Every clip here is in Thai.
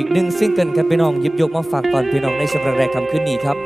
อีกหนึ่งซิงเกิลครับพี่น้องหยิบยกมาฝากตอนพี่น้องในช่วงแรกๆคำขึ้นนี้ครับ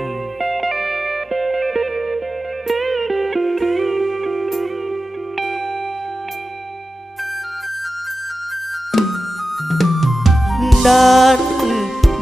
นั้น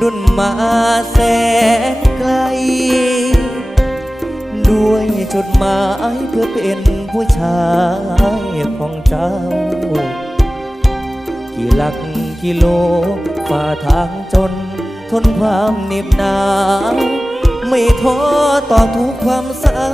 ดุนมาแสนไกล ด้วยจดหมายเพื่อเป็นผู้ชายของเจ้า กี่หลัก กิโลฝ่าทางจน ทนความเหน็บหนาวไม่ท้อต่อทุกความเศร้า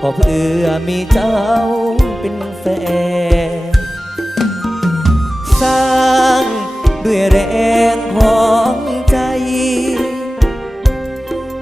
ก็เพื่อมีเจ้าเป็นแฟนสร้างด้วยแรงของใจ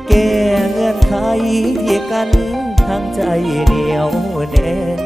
แก้เงื่อนไขที่กันทางใจเหนียวแน่น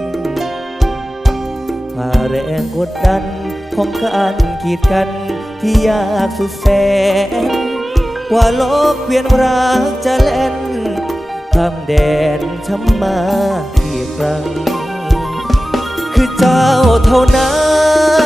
หาแรงกดดัน ของการขีดกันที่ยากสุดแสนกว่าโลกเปลี่ยนรักจะเล่นทำแดนช้ำมาอีกครั้ง คือเจ้าเท่านั้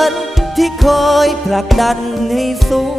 นที่คอยผลักดันให้สู้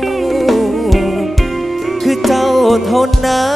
คือเจ้าเท่านั้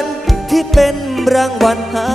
นที่เป็นรางวัลให้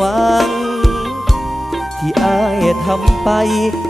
หวัง ที่อายทำไป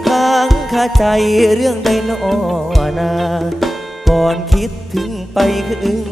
ค้างคาใจเรื่องใดนอนา ก่อนคิดถึงไปครึ่ง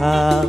ทาง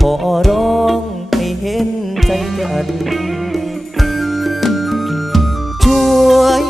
ขอร้องให้เห็นใจกัน ช่วย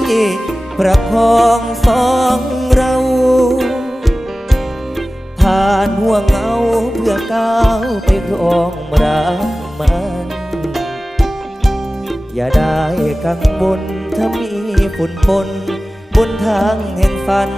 ประคองสองเราผ่านห่วงเงาเพื่อก้าวไปครองรักมัน อย่าได้กังวลถ้ามีฝุ่นปนบนทางแห่งฝัน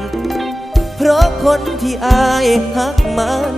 เพราะคนที่อายหักมัน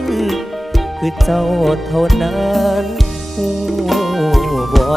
คือเจ้าเท่านั้นหูบอ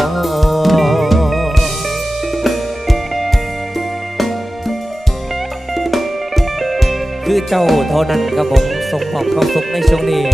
คือเจ้าเท่านั้นครับผมส่งมอบความสุขในช่วงนี้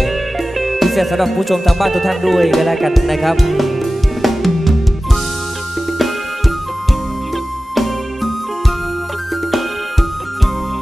พิเศษสำหรับผู้ชมทางบ้านทุกท่านด้วยก็แล้วกันนะครับ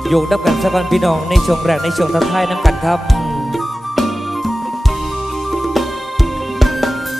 อยู่ดับกันสักวันพี่น้องในช่วงแรกในช่วงท้ายน้ำกันครับ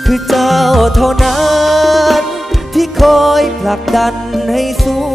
คือเจ้าเท่านั้น ที่คอยผลักดันให้สู้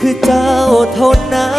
คือเจ้าเท่านั้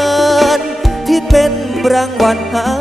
น ที่เป็นรางวัลให้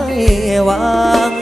หวัง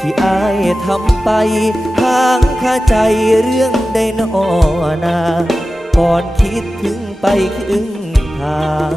ที่อายทำไปค้างคาใจเรื่องใดหนอนาก่อนคิดถึงไปครึ่ง ทาง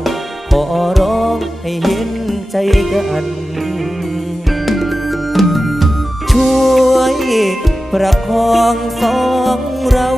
ขอร้องให้เห็นใจกัน ช่วยประคองสองเรา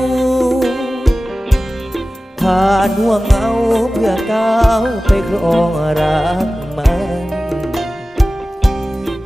ผ่านห่วงเงาเพื่อก้าวไปครองรักมัน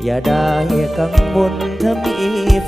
อย่าได้กังวลถ้ามี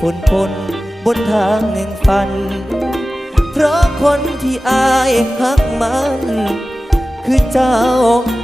ฝุ่นปนบนทางแห่งฝัน เพราะคนที่อายหักมัน คือเจ้า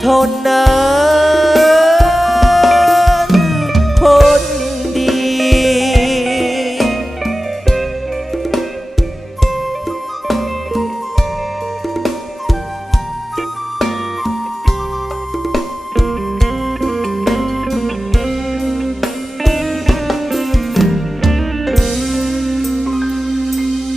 เท่านั้น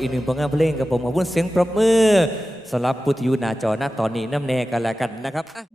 อีกหนึ่งผลงานเพลงกับผมขอบคุณเสียงปรบมือสำหรับผู้ที่อยู่หน้าจอหน้าตอนนี้น้ำแน่กันแล้วกันนะครับ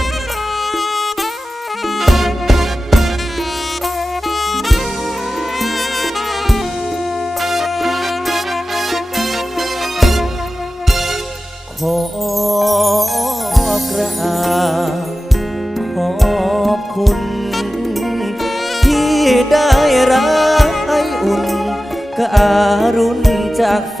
อารุณจากแฟ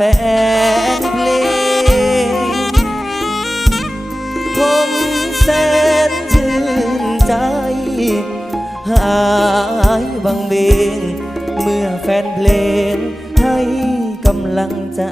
นเพลง ผมแสนชื่นใจ หายบังเบง เมื่อแฟนเพลงให้กำลังใจ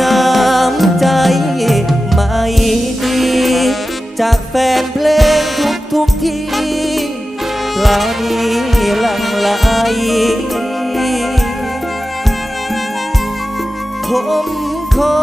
น้ำใจไม่ดี จากแฟนเพลงทุกทุกทีานีลังไหลผมขอ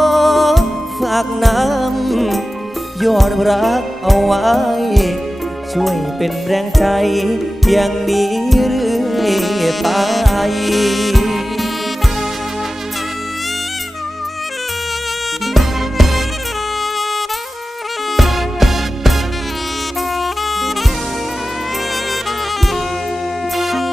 ฝากน้ำยอดรักเอาไว้ ช่วยเป็นแรงใจอย่างนี้เรื่อยไป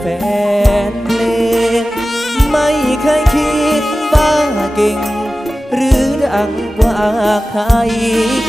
แฟนเพลง ไม่เคยคิดว่าเก่ง หรือดังกว่าใคร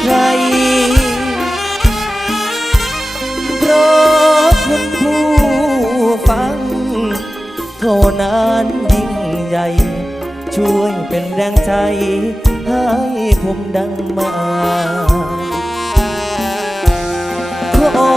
ใคร เพราะคุณผู้ฟังเท่านั้นยิ่งใหญ่ ช่วยเป็นแรงใจ ให้ผมดังมาขอ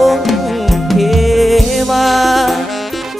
องค์เท วา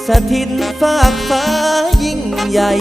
สถิตฝากฟ้ายิ่งใหญ่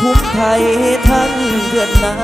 คุ้มไทยท่านเถิดนา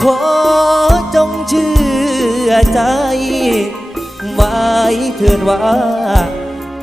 ขอจงเชื่อใจไว้เถิดว่า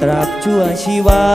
ตราบชั่วชีวา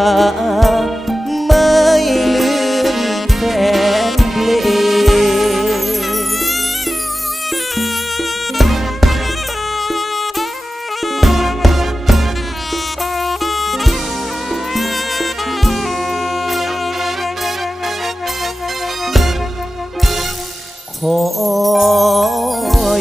อ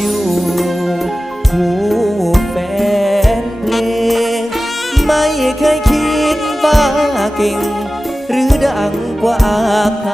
อยู่ผู้แฟนเพลงไม่เคยคิดว่าเก่ง หรือดังกว่าใคร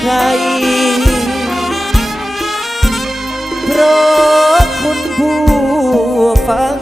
ใคร เพราะคุณผู้ฟัง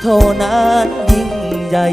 เท่านั้นยิ่งใหญ่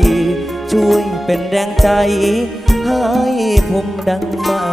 ช่วยเป็นแรงใจ ให้ผมดังมา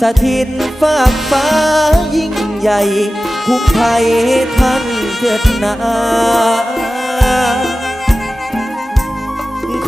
สถิตฝากฟ้ายิ่งใหญ่คุ้มภัยท่านเถิดนา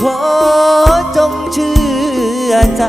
ขอจงเชื่อใจ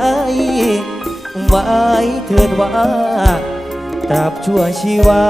ไว้เถิดว่าตราบชั่วชีวา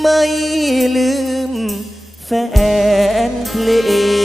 ไม่ลืมแฟนเพลง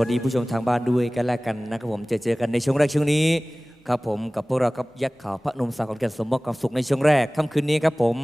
วัสดีผู้ชมทางบ้านด้วยกันแล้วกันนะครับผมจะเจอกันในช่วงแรกช่วงนี้ครับผมกับพวกเราครับยักษ์ขาวพระนมสาวขอนแก่นสมมติความสุขในช่วงแรกค่ำคืนนี้ครับผม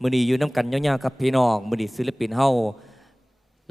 มือนีอยู่น้ำกันยาๆครับพี่น้องมือนีศิลปินเฮา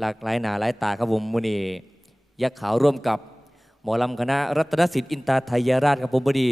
หลากหลายหนาหลายตาครับผมมือนียักษ์ขาวร่วมกับหมอลำคณะรัตนศิลป์อินตาไทยราชครับผมมือนี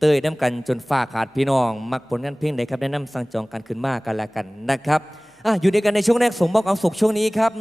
เต้ยน้ำกันจนฝ้าขาดพี่น้อง มักผลงานเพลงใดครับแนะนำสั่งจองกันขึ้นมากกันแล้วกันนะครับอะอยู่ด้วยกันในช่วงแรกสมมติความสุขช่วงนี้ครับ